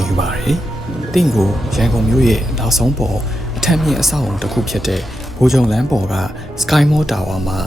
ဝန်ယူပါတယ်။တင့်ကိုရန်ကုန်မြို့ရဲ့နောက်ဆုံးပေါ်အထက်မြင့်အဆောက်အုံတစ်ခုဖြစ်တဲ့ဘိုးချုံလမ်းပေါ်က Sky Mall Tower မှာ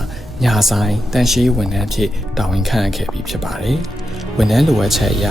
ညာဆိုင်တန်ရှိဝန်ထမ်းဖြစ်တာဝန်ခံရခဲ့ပြီးဖြစ်ပါတယ်။ဝန်ထမ်းလိုအပ်ချက်အရ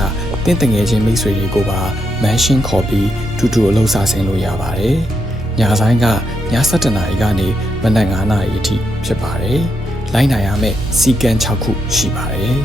တင့်တငယ်ချင်းမိတ်ဆွေတွေကိုပါမန်ရှင်းခေါ်ပြီးတူတူအလုပ်စားဆင်းလို့ရပါတယ်။ညာဆိုင်ကည7:00နာရီကနေမနက်9:00နာရီအထိဖြစ်ပါတယ်။လိုင်းနိုင်ရမယ့်စီကံ6ခုရှိပါတယ်။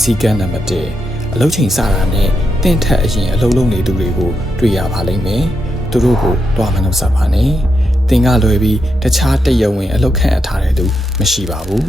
စီကံနံပါတ်1 အလုပ်ချိန်စတာနဲ့တင့်ထက်အရင်အလုပ်လုပ်နေသူတွေကိုတွေ့ရပါလိမ့်မယ်။သူတို့ကိုတွားမနှုတ်ဆက်ပါနဲ့။တင်ကလွယ်ပြီးတခြားတရဝင် အလုပ်ခန့်အပ်ထားတဲ့သူမရှိပါဘူး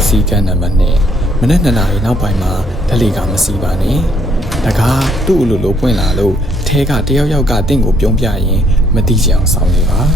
။စီကံနံပါတ်2မနက်2နာရီနောက်ပိုင်းမှာဓလေကမစီပါနဲ့။တကားသူ့အလိုလိုပွင့်လာလို့အထဲကတယောက်ယောက်ကတင့်ကိုပြုံးပြရင်မတိချင်အောင်ဆောင်နေပါ။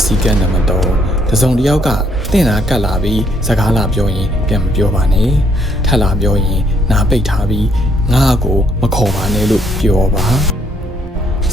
စီကံနံပါတ်3 တစုံတစ်ယောက်ကတင့်နာကတ်လာပြီးစကားလာပြောရင်ပြန်မပြောပါနဲ့ထပ်လာပြောရင်နားပိတ်ထားပြီးငါ့ကိုမခေါ်ပါနဲ့လို့ပြောပါ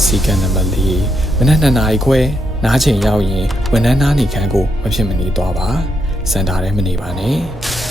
စီကံနံပါတ်4မနက်2နာရီခွဲနားချိန်ရောက်ရင်ဝန်ထမ်းနားနေခန်းကိုမဖြစ်မနေသွားပါစင်တာထဲမနေပါနဲ့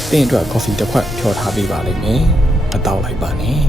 တင့်အတွက်ကော်ဖီတစ်ခွက်ဖြော်ထားပေးပါလိမ့်မယ်မတောက်လိုက်ပါနဲ့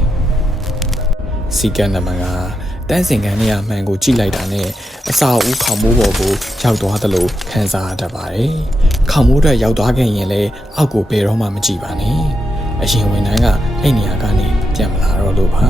စီကံနံပါတ်5 တန်းစင်ကန်နေရမှန်ကိုကြည့်လိုက်တာနဲ့အစာအုပ်ခေါမိုးပေါ်ကိုရောက်သွားသလိုခံစားရတတ်ပါတယ်။ခေါမိုးအတွက်ရောက်သွားခဲ့ရင်လည်းအောက်ကိုဘယ်တော့မှမကြည့်ပါနဲ့။အရင်ဝန်ထမ်းကအဲ့နေရာကနေပြန်မလာတော့လို့ပါ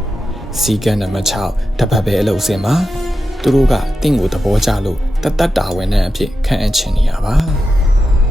။စီကံနံပါတ်6တပတ်ပဲအလုပ်စင်ပါ။သူတို့ကတင့်ကိုသဘောကျလို့တတ်တတ်တာဝန်နဲ့အဖြစ်ခံအပ်ချင်နေရပါ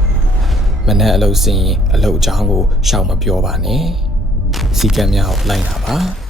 ။မနေ့အလုပ်စင်ရင်အလုပ်အကြောင်းကိုရှောင်မပြောပါနဲ့။စီကံများကိုလိုက်တာပါ။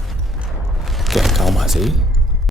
ကဲကောင်းပါစေ။